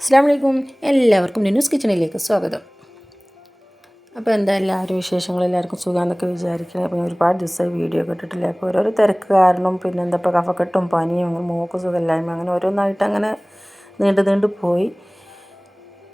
അസ്സാം എല്ലാവർക്കും ന്യൂസ് കിച്ചണിലേക്ക് സ്വാഗതം. അപ്പോൾ എന്താ എല്ലാവരും വിശേഷങ്ങൾ എല്ലാവർക്കും സുഖമെന്നൊക്കെ വിചാരിക്കുന്നത് അപ്പോൾ ഒരുപാട് ദിവസമായി വീഡിയോ കേട്ടിട്ടില്ല അപ്പോൾ ഓരോരോ തിരക്ക് കാരണം പിന്നെ എന്താ ഇപ്പോൾ കഫക്കെട്ടും പനിയും മൂക്ക് സുഖമില്ലായ്മ അങ്ങനെ ഓരോന്നായിട്ട് അങ്ങനെ നീണ്ടു നീണ്ടു പോയി.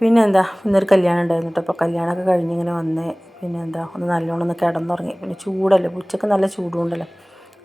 പിന്നെ എന്താ ഇന്നൊരു കല്യാണം ഉണ്ടായിരുന്നു അപ്പോൾ കല്യാണമൊക്കെ കഴിഞ്ഞ് ഇങ്ങനെ വന്നേ പിന്നെ എന്താ ഒന്ന് നല്ലോണം ഒന്ന് കിടന്നുറങ്ങി. പിന്നെ ചൂടല്ലേ ഉച്ചയ്ക്ക് നല്ല ചൂടുണ്ടല്ലോ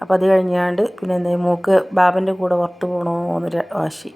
അപ്പോൾ അത് കഴിഞ്ഞാണ്ട് പിന്നെ എന്താ മൂക്ക് ബാബന്റെ കൂടെ പുറത്ത് പോകണമെന്നൊരു വാശി.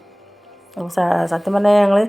സത്യം പറഞ്ഞാൽ ഞങ്ങൾ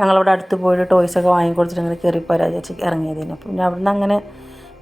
ഞങ്ങളവിടെ അടുത്ത് പോയിട്ട് ടോയ്സൊക്കെ വാങ്ങിക്കൊടുത്തിട്ട് അങ്ങനെ കയറി പോരാ വിചാരിച്ച് ഇറങ്ങിയതിന് പിന്നെ നിന്ന് അങ്ങനെ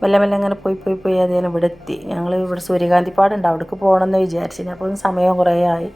മെല്ലെ മെല്ലെ അങ്ങനെ പോയി പോയി പോയി അതിന് ഇവിടെ എത്തി ഞങ്ങൾ ഇവിടെ സൂര്യകാന്തി പാടുണ്ട് അവിടേക്ക് പോകണമെന്ന് വിചാരിച്ചു അപ്പോൾ സമയം കുറേ ആയി.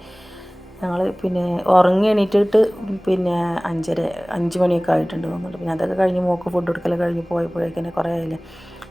ഞങ്ങൾ പിന്നെ ഉറങ്ങി എണീറ്റിട്ട് പിന്നെ അഞ്ചര അഞ്ച് മണിയൊക്കെ ആയിട്ടുണ്ട് തോന്നുന്നുണ്ട്. പിന്നെ അതൊക്കെ കഴിഞ്ഞ് മോക്ക് ഫുഡ് കൊടുക്കലൊക്കെ കഴിഞ്ഞ് പോയപ്പോഴേക്കിനെ കുറേ ആയില്ലേ.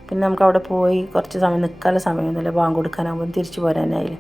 പിന്നെ നമുക്ക് അവിടെ പോയി കുറച്ച് സമയം നിൽക്കാനുള്ള സമയമൊന്നുമില്ല. ബാങ്ക് കൊടുക്കാനാകുമ്പോൾ തിരിച്ചു പോരാനായില്ലേ.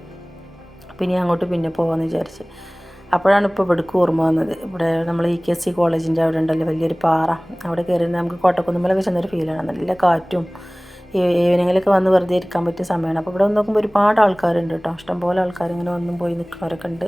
പിന്നെ അങ്ങോട്ട് പിന്നെ പോകാമെന്ന് വിചാരിച്ച്. അപ്പോഴാണ് ഇപ്പോൾ ഇവിടേക്ക് ഓർമ്മ വന്നത്. ഇവിടെ നമ്മൾ ഇ കെ സി കോളേജിന്റെ അവിടെ ഉണ്ടല്ലോ വലിയൊരു പാറ. അവിടെ കയറി നമുക്ക് കോട്ടക്കുന്നുമ്മലൊക്കെ ചെന്നൊരു ഫീലാണ് നല്ല കാറ്റും ഈവനിങ്ങിലൊക്കെ വന്ന് വെറുതെ ഇരിക്കാൻ പറ്റിയ സമയമാണ്. അപ്പോൾ ഇവിടെ നോക്കുമ്പോൾ ഒരുപാട് ആൾക്കാരുണ്ട് കേട്ടോ. ഇഷ്ടംപോലെ ആൾക്കാർ ഇങ്ങനെ വന്നും പോയി നിൽക്കുന്നവരൊക്കെ ഉണ്ട്.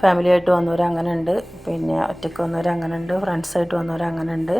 ഫാമിലി ആയിട്ട് വന്നവർ അങ്ങനെ ഉണ്ട്. പിന്നെ ഒറ്റയ്ക്ക് വന്നവർ അങ്ങനെ ഉണ്ട്. ഫ്രണ്ട്സായിട്ട് വന്നവർ അങ്ങനെ ഉണ്ട്.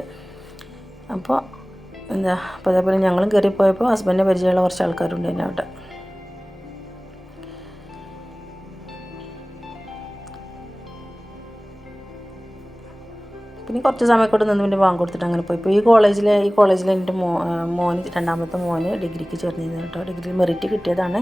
അപ്പോൾ എന്താ അപ്പോൾ അതേപോലെ ഞങ്ങളും കയറിപ്പോയപ്പോൾ ഹസ്ബൻഡിനെ പരിചയമുള്ള കുറച്ച് ആൾക്കാരുണ്ട് എന്നെ അവിടെ പിന്നെ കുറച്ച് സമയമൊക്കെ നിന്ന് പിന്നെ വാങ്ങി കൊടുത്തിട്ട് അങ്ങനെ പോയി. ഇപ്പോൾ ഈ കോളേജിൽ ഈ കോളേജിൽ എന്റെ മോ മോന് രണ്ടാമത്തെ മോന് ഡിഗ്രിക്ക് ചേർന്നിരുന്നു കേട്ടോ. ഡിഗ്രി മെറിറ്റ് കിട്ടിയതാണ്.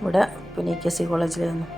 ഇവിടെ പിന്നെ കെ സി കോളേജിലായിരുന്നു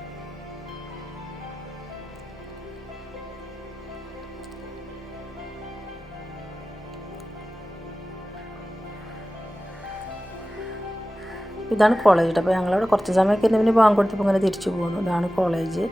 ഇതാണ് കോളേജ് അപ്പോൾ ഞങ്ങളവിടെ കുറച്ച് സമയമൊക്കെ ഇരുന്ന് പിന്നെ വാങ്ങി കൊടുത്തപ്പോൾ ഇങ്ങനെ തിരിച്ചു പോകുന്നു ഇതാണ് കോളേജ്.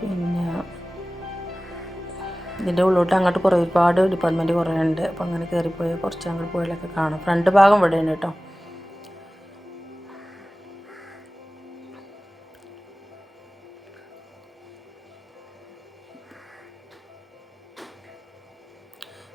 പിന്നെ ഇതിന്റെ ഉള്ളോട്ട് അങ്ങോട്ട് കുറേ ഒരുപാട് ഡിപ്പാർട്ട്മെന്റ് കുറേ ഉണ്ട് അപ്പോൾ അങ്ങനെ കയറിപ്പോയി കുറച്ച് അങ്ങോട്ട് പോയാലൊക്കെ കാണാം. ഫ്രണ്ട് ഭാഗം ഇവിടെയാണ് കേട്ടോ.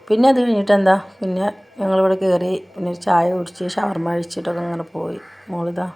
പിന്നെ അത് കഴിഞ്ഞിട്ട് എന്താ? പിന്നെ ഞങ്ങളിവിടെ കയറി പിന്നെ ചായ കുടിച്ച് ഷവർമ കഴിച്ചിട്ടൊക്കെ അങ്ങനെ പോയി. മോളിതാ.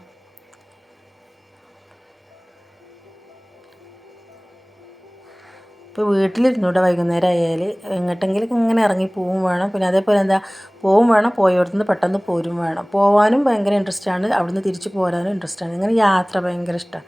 ഇപ്പോൾ വീട്ടിലിരുന്നൂടെ വൈകുന്നേരം ആയാൽ എങ്ങോട്ടെങ്കിലും ഇങ്ങനെ ഇറങ്ങി പോവും വേണം. പിന്നെ അതേപോലെ എന്താ പോവും വേണം പോയോടത്തുനിന്ന് പെട്ടെന്ന് പോരും വേണം. പോവാനും ഭയങ്കര ഇൻട്രസ്റ്റ് ആണ്. അവിടുന്ന് തിരിച്ചു പോരാനും ഇൻട്രസ്റ്റ് ആണ്. ഇങ്ങനെ യാത്ര ഭയങ്കര ഇഷ്ടമാണ്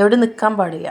എവിടെ നിൽക്കാൻ പാടില്ല.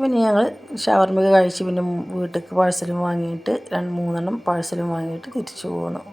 പിന്നെ ഞങ്ങൾ ഷവർമ്മ കഴിച്ച് പിന്നെ വീട്ടിലേക്ക് പാഴ്സലും വാങ്ങിയിട്ട് രണ്ട് മൂന്നെണ്ണം പാഴ്സലും വാങ്ങിയിട്ട് തിരിച്ചു പോന്നു.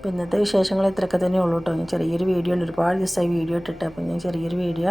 അപ്പോൾ ഇന്നത്തെ വിശേഷങ്ങൾ ഇത്രയൊക്കെ തന്നെ ഉള്ളൂ കേട്ടോ. ഞാൻ ചെറിയൊരു വീഡിയോ ഉണ്ട്. ഒരുപാട് ദിവസമായി വീഡിയോ ഇട്ടിട്ട് അപ്പോൾ ഞാൻ ചെറിയൊരു വീഡിയോ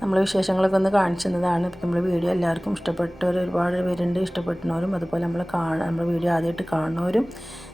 നമ്മൾ വിശേഷങ്ങളൊക്കെ ഒന്ന് കാണിച്ചു തന്നതാണ്. അപ്പോൾ നമ്മൾ വീഡിയോ എല്ലാവർക്കും ഇഷ്ടപ്പെട്ടവർ ഒരുപാട് പേരുണ്ട്. ഇഷ്ടപ്പെടുന്നവരും അതുപോലെ നമ്മൾ കാണാൻ നമ്മുടെ വീഡിയോ ആദ്യമായിട്ട് കാണുന്നവരും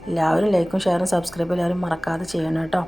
എല്ലാവരും ലൈക്കും ഷെയറും സബ്സ്ക്രൈബും എല്ലാവരും മറക്കാതെ ചെയ്യണം കേട്ടോ.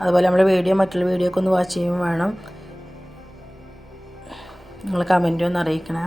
അതുപോലെ നമ്മുടെ വീഡിയോ മറ്റുള്ള വീഡിയോ ഒക്കെ ഒന്ന് വാച്ച് ചെയ്യുമ്പോൾ വേണം നിങ്ങൾ കമന്റും ഒന്ന് അറിയിക്കണേ.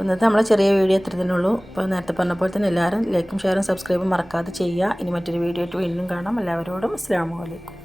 അപ്പോൾ ഇന്നത്തെ നമ്മളെ ചെറിയ വീഡിയോ എത്ര തന്നെ ഉള്ളൂ. അപ്പോൾ നേരത്തെ പറഞ്ഞ പോലെ തന്നെ എല്ലാവരും ലൈക്കും ഷെയറും സബ്സ്ക്രൈബും മറക്കാതെ ചെയ്യുക. ഇനി മറ്റൊരു വീഡിയോ ആയിട്ട് വീണ്ടും കാണാം. എല്ലാവരോടും അസ്സാം വലൈക്കും